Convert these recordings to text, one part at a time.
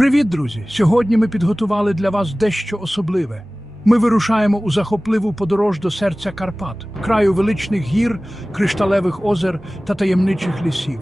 Привіт, друзі! Сьогодні ми підготували для вас дещо особливе. Ми вирушаємо у захопливу подорож до серця Карпат, краю величних гір, кришталевих озер та таємничих лісів.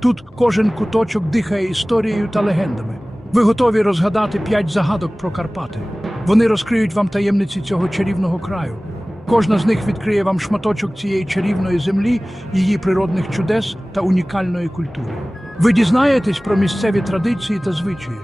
Тут кожен куточок дихає історією та легендами. Ви готові розгадати п'ять загадок про Карпати. Вони розкриють вам таємниці цього чарівного краю. Кожна з них відкриє вам шматочок цієї чарівної землі, її природних чудес та унікальної культури. Ви дізнаєтесь про місцеві традиції та звичаї.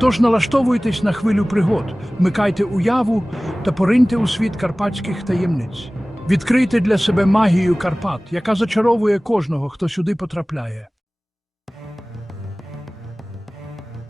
Тож налаштовуйтесь на хвилю пригод, вмикайте уяву та пориньте у світ карпатських таємниць. Відкрийте для себе магію Карпат, яка зачаровує кожного, хто сюди потрапляє.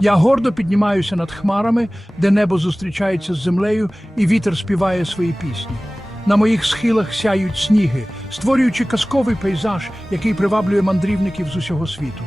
Я гордо піднімаюся над хмарами, де небо зустрічається з землею, і вітер співає свої пісні. На моїх схилах сяють сніги, створюючи казковий пейзаж, який приваблює мандрівників з усього світу.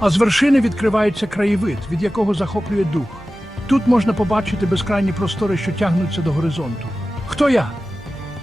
А з вершини відкривається краєвид, від якого захоплює дух. Тут можна побачити безкрайні простори, що тягнуться до горизонту. Хто я?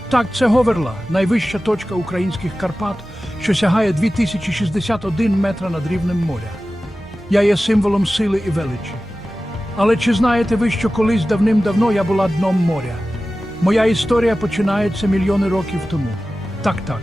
Так, це Говерла, найвища точка українських Карпат, що сягає 2061 метра над рівнем моря. Я є символом сили і величі. Але чи знаєте ви, що колись давним-давно я була дном моря? Моя історія починається мільйони років тому. Так, так.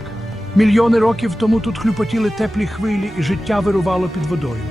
Мільйони років тому тут хлюпотіли теплі хвилі і життя вирувало під водою.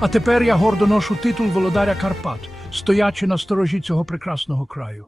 А тепер я гордо ношу титул володаря Карпат, стоячи на сторожі цього прекрасного краю.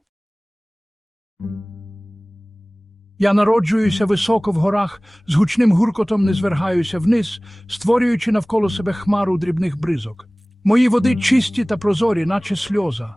Я народжуюся високо в горах, з гучним гуркотом не звергаюся вниз, створюючи навколо себе хмару дрібних бризок. Мої води чисті та прозорі, наче сльоза.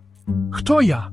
Хто я?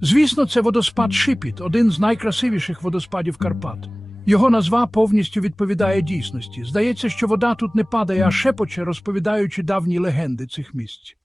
Звісно, це водоспад Шипіт, один з найкрасивіших водоспадів Карпат. Його назва повністю відповідає дійсності. Здається, що вода тут не падає, а шепоче, розповідаючи давні легенди цих місць.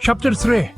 Чаптер 3.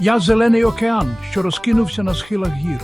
Я зелений океан, що розкинувся на схилах гір.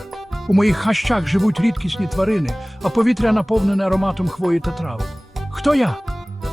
У моїх хащах живуть рідкісні тварини, а повітря наповнене ароматом хвої та трав. Хто я?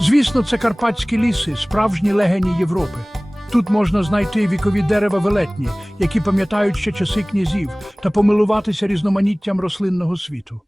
Звісно, це карпатські ліси, справжні легені Європи. Тут можна знайти вікові дерева велетні, які пам'ятають ще часи князів, та помилуватися різноманіттям рослинного світу.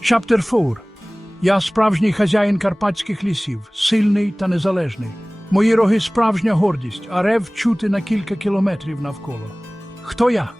Чаптер 4. Я справжній хазяїн карпатських лісів, сильний та незалежний. Мої роги справжня гордість, а рев чути на кілька кілометрів навколо. Хто я?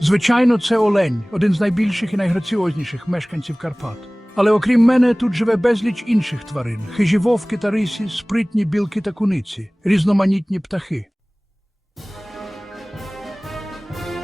Звичайно, це Олень, один з найбільших і найграціозніших мешканців Карпат. Але окрім мене, тут живе безліч інших тварин: хижі вовки та рисі, спритні білки та куниці, різноманітні птахи.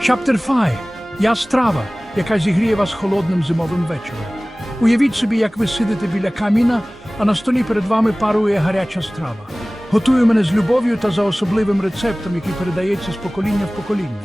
Чаптер 5. Я страва, яка зігріє вас холодним зимовим вечором. Уявіть собі, як ви сидите біля каміна, а на столі перед вами парує гаряча страва. Готує мене з любов'ю та за особливим рецептом, який передається з покоління в покоління.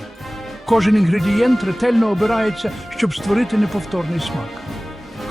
Кожен інгредієнт ретельно обирається, щоб створити неповторний смак.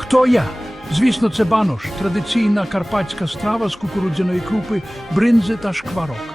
Хто я? Звісно, це банош, традиційна карпатська страва з кукурудзяної крупи, бринзи та шкварок.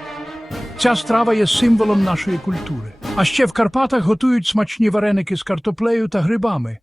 Ця страва є символом нашої культури. А ще в Карпатах готують смачні вареники з картоплею та грибами,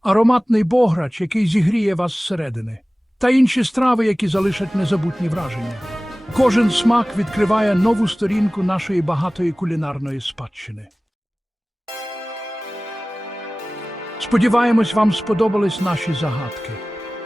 ароматний бограч, який зігріє вас зсередини, та інші страви, які залишать незабутні враження. Кожен смак відкриває нову сторінку нашої багатої кулінарної спадщини. Сподіваємось, вам сподобались наші загадки.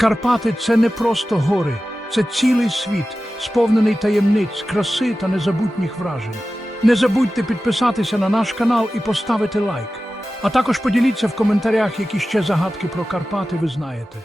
Карпати це не просто гори, це цілий світ, сповнений таємниць, краси та незабутніх вражень. Не забудьте підписатися на наш канал і поставити лайк. А також поділіться в коментарях, які ще загадки про Карпати ви знаєте.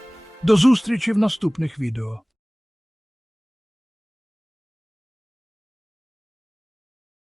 До зустрічі в наступних відео.